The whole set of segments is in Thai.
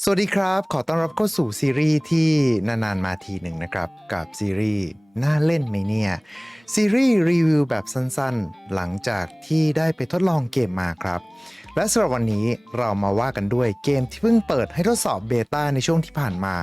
สวัสดีครับ ขอต้อนรับเข้าสู่ซีรีส์ที่นานๆมาทีหนึ่งนะครับ กับซีรีส์น่าเล่นไหมเนี่ย ซีรีส์รีวิวแบบสั้นๆ หลังจากที่ได้ไปทดลองเกมมาครับ และสำหรับวันนี้เรามาว่ากันด้วยเกมที่เพิ่งเปิดให้ทดสอบเบต้าในช่วงที่ผ่านมา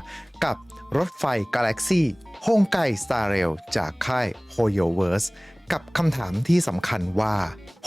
กับรถไฟ Galaxy ฮงไก Star Rail จากค่าย HoYoverse กับคำถามที่สำคัญว่า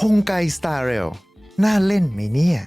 ฮงไก Star Rail น่าเล่นไหมเนี่ย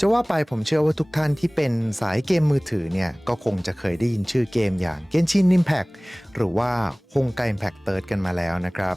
จะว่าไปผมเชื่อว่าทุกท่านที่เป็นสายเกมมือถือเนี่ย ก็คงจะเคยได้ยินชื่อเกมอย่าง Genshin Impact หรือว่า Honkai Impact Third กันมาแล้วนะครับ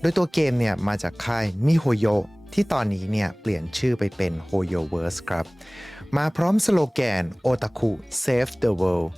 โดยตัวเกมเนี่ยมาจากค่าย MiHoYo ที่ตอนนี้เนี่ยเปลี่ยนชื่อไปเป็น HoYoverse ครับ มาพร้อมสโลแกน Otaku Save the World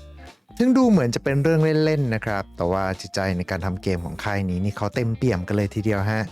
ซึ่งดูเหมือนจะเป็นเรื่องเล่นๆนะครับ แต่ว่าจิตใจในการทำเกมของค่ายนี้นี่เขาเต็มเปี่ยมกันเลยทีเดียวฮะ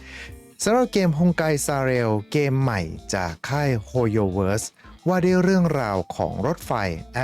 สำหรับเกมฮงไกซาเรลเกมใหม่จากค่าย HoYoverse ว่าด้วยเรื่องราวของรถไฟ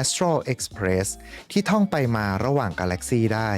Astral Express ที่ท่องไปมาระหว่างกาแล็กซีได้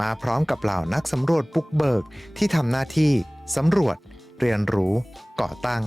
มาพร้อมกับเหล่านักสำรวจบุกเบิกที่ทำหน้าที่สำรวจ เรียนรู้ ก่อตั้ง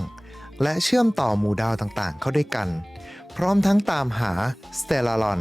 และเชื่อมต่อหมู่ดาวต่างๆ เข้าด้วยกัน พร้อมทั้งตามหาสเตลลอน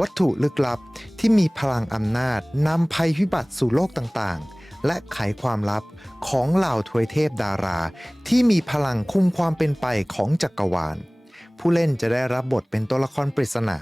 วัตถุลึกลับที่มีพลังอำนาจนำภัยพิบัติสู่โลกต่างๆ และไขความลับของเหล่าทวยเทพดารา ที่มีพลังคุมความเป็นไปของจักรวาล ผู้เล่นจะได้รับบทเป็นตัวละครปริศนา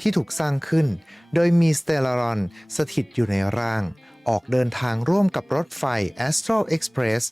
ที่ถูกสร้างขึ้น โดยมีสเตลลอนสถิตอยู่ในร่าง ออกเดินทางร่วมกับรถไฟ Astral Express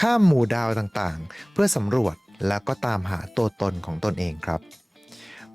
ข้ามหมู่ดาวต่างๆ เพื่อสำรวจแล้วก็ตามหาตัวตนของตนเองครับ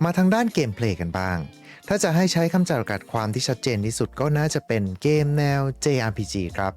มาทางด้านเกมเพลย์กันบ้าง ถ้าจะให้ใช้คำจำกัดความที่ชัดเจนที่สุดก็น่าจะเป็นเกมแนว JRPG ครับ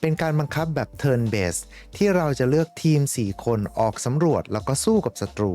เป็นการบังคับแบบ Turn Based ที่เราจะเลือกทีม 4 คนออกสำรวจแล้วก็สู้กับศัตรู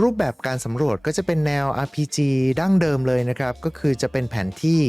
รูปแบบการสำรวจก็จะเป็นแนว RPG ดั้งเดิมเลยนะครับ ก็คือจะเป็นแผนที่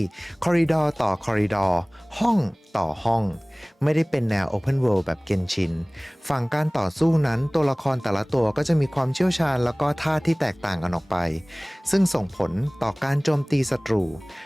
คอริดอร์ต่อคอริดอร์ห้องต่อห้อง ไม่ได้เป็นแนว Open World แบบเกนชิน ฝั่งการต่อสู้นั้นตัวละครแต่ละตัวก็จะมีความเชี่ยวชาญแล้วก็ท่าที่แตกต่างกันออกไป ซึ่งส่งผลต่อการโจมตีศัตรู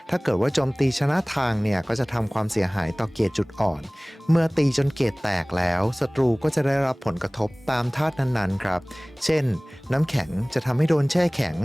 ถ้าเกิดว่าโจมตีชนะทางเนี่ย ก็จะทำความเสียหายต่อเกจจุดอ่อน เมื่อตีจนเกจแตกแล้วศัตรูก็จะได้รับผลกระทบตามธาตุนั้นๆครับ เช่น น้ำแข็งจะทำให้โดนแช่แข็ง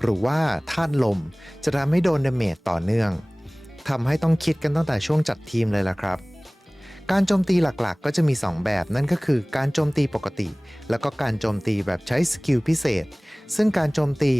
หรือว่าธาตุลม จะทำให้โดนดาเมจต่อเนื่อง ทำให้ต้องคิดกันตั้งแต่ช่วงจัดทีมเลยล่ะครับ การโจมตีหลักๆก็จะมี 2 แบบนั่นก็คือการโจมตีปกติ แล้วก็การโจมตีแบบใช้สกิลพิเศษ ซึ่งการโจมตี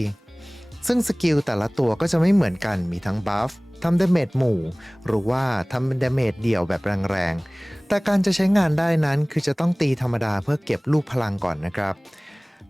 ซึ่งสกิลแต่ละตัวก็จะไม่เหมือนกันมีทั้งบัฟทำดาเมจหมู่ หรือว่าทำเดาเมจเดี่ยวแบบแรงๆ แต่การจะใช้งานได้นั้นคือจะต้องตีธรรมดาเพื่อเก็บลูกพลังก่อนนะครับ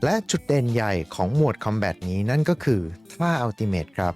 และจุดเด่นใหญ่ของหมวดคอมแบทนี้นั่นก็คือท่าอัลติเม e ครับ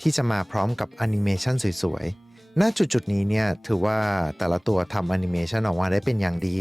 ที่จะมาพร้อมกับแอนิเมชันสวยๆ ณ จุดจุดๆนี้เนี่ยถือว่าแต่ละตัวทำแอนิเมชันออกมาได้เป็นอย่างดี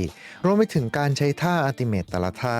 รวมไปถึงการใช้ท่าอัลติเม e แต่ละท่า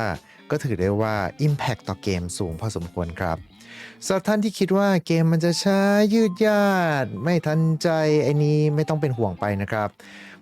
ก็ถือได้ว่า Impact ต่อเกมสูงพอสมควรครับสำหรับท่านที่คิดว่าเกมมันจะช้ายืดยาด ไม่ทันใจไอ้นี้ไม่ต้องเป็นห่วงไปนะครับ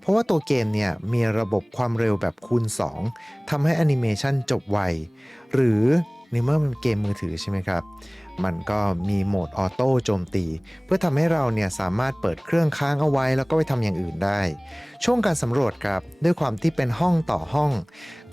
เพราะว่าตัวเกมเนี่ยมีระบบความเร็วแบบคูณ 2ทำให้แอนิเมชันจบไว หรือในเมื่อมันเกมมือถือใช่ไหมครับ มันก็มีโหมดออโต้โจมตี เพื่อทำให้เราเนี่ยสามารถเปิดเครื่องค้างเอาไว้แล้วก็ไปทำอย่างอื่นได้ ช่วงการสำรวจครับด้วยความที่เป็นห้องต่อห้อง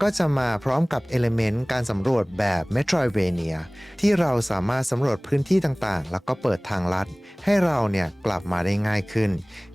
ก็จะมาพร้อมกับเอลิเมนต์การสำรวจแบบ Metroidvania ที่เราสามารถสำรวจพื้นที่ต่างๆ แล้วก็เปิดทางลัด ให้เราเนี่ยกลับมาได้ง่ายขึ้น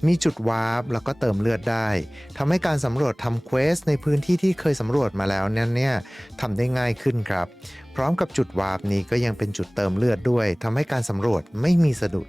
มีจุดวาร์ปแล้วก็เติมเลือดได้ทำให้การสำรวจทำเควสในพื้นที่ที่เคยสำรวจมาแล้วนั้นเนี่ยทำได้ง่ายขึ้นครับ พร้อมกับจุดวาร์ปนี้ก็ยังเป็นจุดเติมเลือดด้วยทำให้การสำรวจไม่มีสะดุด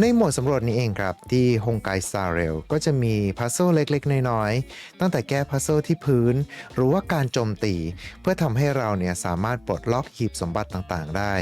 ในโหมดสำรวจนี้เองครับที่ฮงไกซาเรลก็จะมีพัซเซิลเล็กๆ น้อยๆ ตั้งแต่แก้พัซเซิลที่พื้น หรือว่าการโจมตี เพื่อทำให้เราเนี่ยสามารถปลดล็อกหีบสมบัติต่างๆ ได้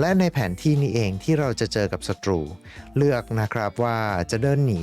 และในแผนที่นี้เองที่เราจะเจอกับศัตรู เลือกนะครับว่าจะเดินหนี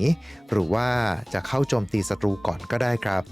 หรือว่าจะเข้าโจมตีศัตรูก่อนก็ได้ครับ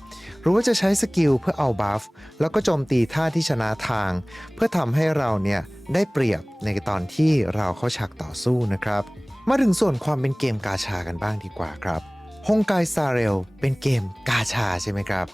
หรือว่าจะใช้สกิลเพื่อเอาบัฟแล้วก็โจมตีท่าที่ชนะทาง เพื่อทำให้เราเนี่ยได้เปรียบในตอนที่เราเข้าฉากต่อสู้นะครับ มาถึงส่วนความเป็นเกมกาชากันบ้างดีกว่าครับ ฮงไกซาเรลเป็นเกมกาชาใช่ไหมครับ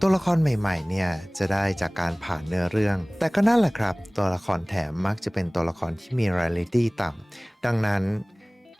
ตัวละครใหม่ๆเนี่ยจะได้จากการผ่านเนื้อเรื่อง แต่ก็นั่นแหละครับ ตัวละครแถมมักจะเป็นตัวละครที่มี r ร a l i t y ต่ำดังนั้น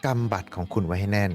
กำบัตรของคุณไว้ให้แน่น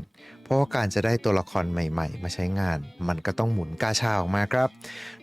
ราะว่าการจะได้ตัวละครใหม่ๆ มาใช้งาน มันก็ต้องหมุนกาชาออกมาครับ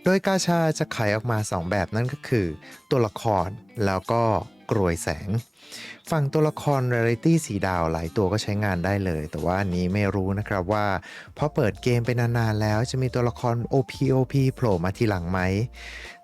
โดยกาชาจะขายออกมา 2 แบบนั่นก็คือ ตัวละครแล้วก็กรวยแสง ฝั่งตัวละครเรียลิตี้สีดาวหลายตัวก็ใช้งานได้เลย แต่ว่าอันนี้ไม่รู้นะครับว่าพอเปิดเกมไปนานๆแล้วจะมีตัวละคร OPOP โผล่มาทีหลังไหม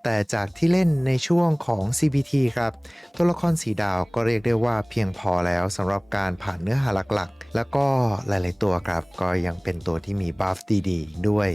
แต่จากที่เล่นในช่วงของ CBT ครับ ตัวละครสีดาวก็เรียกได้ว่าเพียงพอแล้วสำหรับการผ่านเนื้อหาหลักๆ แล้วก็หลายๆตัวครับ ก็ยังเป็นตัวที่มีบัฟดีๆด้วย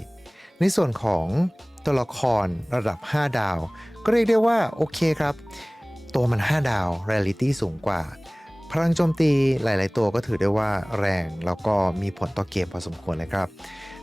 ในส่วนของตัวละครระดับ 5 ดาว ก็เรียกได้ว่าโอเคครับ ตัวมัน 5 ดาว r ร a l i t y สูงกว่าพลังโจมตีหลาย ๆ ตัวก็ถือได้ว่าแรงแล้วก็มีผลต่อเกมพอสมควรเลยครับ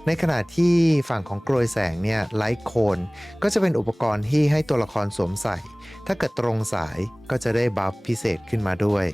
ในขณะที่ฝั่งของกรวยแสงเนี่ยไลท์โคนก็จะเป็นอุปกรณ์ที่ให้ตัวละครสวมใส่ ถ้าเกิดตรงสายก็จะได้บัฟพิเศษขึ้นมาด้วย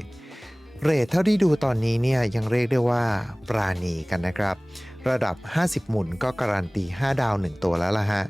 เรทเท่าที่ดูตอนนี้เนี่ยยังเรียกได้ว่าปราณีกันนะครับ ระดับ 50 หมุนก็การันตี 5 ดาว 1 ตัวแล้วล่ะฮะ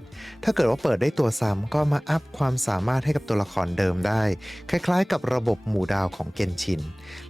ถ้าเกิดว่าเปิดได้ตัวซ้ำก็มาอัพความสามารถให้กับตัวละครเดิมได้ คล้ายๆ กับระบบหมู่ดาวของเกนชิน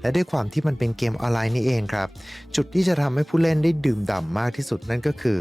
และด้วยความที่มันเป็นเกมออนไลน์นี่เองครับ จุดที่จะทำให้ผู้เล่นได้ดื่มด่ำมากที่สุดนั่นก็คือ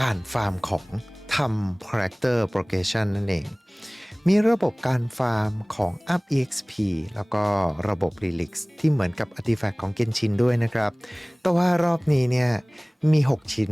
การฟาร์มของทำ character progression นั่นเอง มีระบบการฟาร์มของ Up EXP แล้วก็ระบบ Relix ที่เหมือนกับ Artifact ของ Genshin ด้วยนะครับ แต่ว่ารอบนี้เนี่ยมี 6 ชิ้น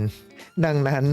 ดังนั้น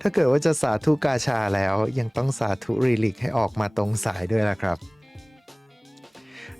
ถ้าเกิดว่าจะสาธุกาชาแล้วยังต้องสาธุ Relix ให้ออกมาตรงสายด้วยล่ะครับ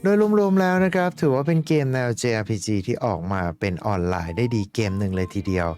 โดยรวมๆแล้วนะครับ ถือว่าเป็นเกมแนว JRPG ที่ออกมาเป็นออนไลน์ได้ดีเกมหนึ่งเลยทีเดียว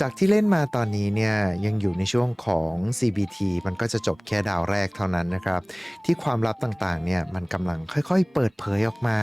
จากที่เล่นมาตอนนี้เนี่ยยังอยู่ในช่วงของ CBT มันก็จะจบแค่ดาวแรกเท่านั้นนะครับ ที่ความลับต่างๆเนี่ยมันกำลังค่อยๆ เปิดเผยออกมา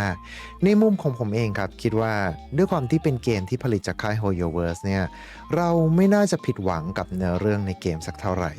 ในมุมของผมเองครับ คิดว่าด้วยความที่เป็นเกมที่ผลิตจากค่าย HoYoverse เนี่ยเราไม่น่าจะผิดหวังกับเนื้อเรื่องในเกมสักเท่าไหร่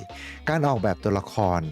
การออกแบบตัวละคร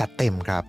จัดเต็มครับ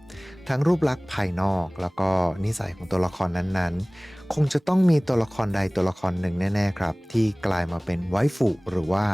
ทั้งรูปลักษณ์ภายนอกแล้วก็นิสัยของตัวละครนั้นๆ คงจะต้องมีตัวละครใดตัวละครหนึ่งแน่ๆครับ ที่กลายมาเป็นไวฟุหรือว่า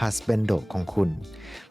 ฮัสเบนโดของคุณ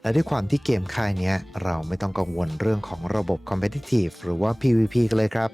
และด้วยความที่เกมค่ายนี้เราไม่ต้องกังวลเรื่องของระบบ Competitive หรือว่า PVP กันเลยครับ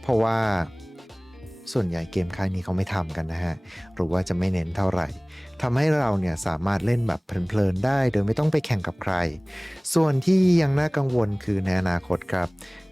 เพราะว่าส่วนใหญ่เกมค่ายนี้เขาไม่ทำกันนะฮะ หรือว่าจะไม่เน้นเท่าไหร่ทำให้เราเนี่ยสามารถเล่นแบบเพลินๆได้ โดยไม่ต้องไปแข่งกับใคร ส่วนที่ยังน่ากังวลคือในอนาคตครับ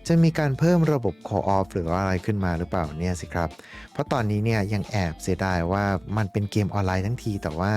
จะมีการเพิ่มระบบ Co-op หรือว่าอะไรขึ้นมาหรือเปล่าเนี่ยสิครับ เพราะตอนนี้เนี่ยยังแอบเสียดายว่ามันเป็นเกมออนไลน์ทั้งที แต่ว่า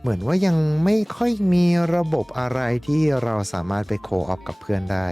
เหมือนว่ายังไม่ค่อยมีระบบอะไรที่เราสามารถไป Co-op กับเพื่อนได้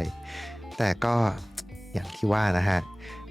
แต่ก็อย่างที่ว่านะฮะ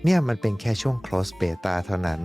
เนี่ยมันเป็นแค่ช่วง close beta เท่านั้น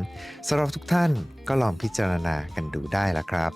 สำหรับทุกท่านก็ลองพิจารณากันดูได้ละครับ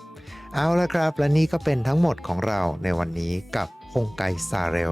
เอาละครับ และนี่ก็เป็นทั้งหมดของเราในวันนี้กับฮงไกซาเรล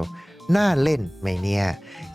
น่าเล่นไหมเนี่ย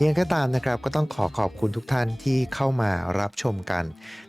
ยังก็ตามนะครับก็ต้องขอขอบคุณทุกท่านที่เข้ามารับชมกัน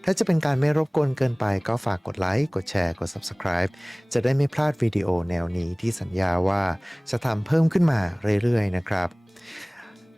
ถ้าจะเป็นการไม่รบกวนเกินไปก็ฝากกดไลค์ กดแชร์ กด Subscribe จะได้ไม่พลาดวิดีโอแนวนี้ที่สัญญาว่าจะทำเพิ่มขึ้นมาเรื่อยๆนะครับ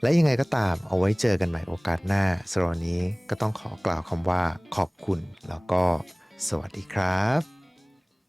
และยังไงก็ตามเอาไว้เจอกันใหม่โอกาสหน้าสำหรับนี้ก็ต้องขอกล่าวคำว่าขอบคุณแล้วก็สวัสดีครับ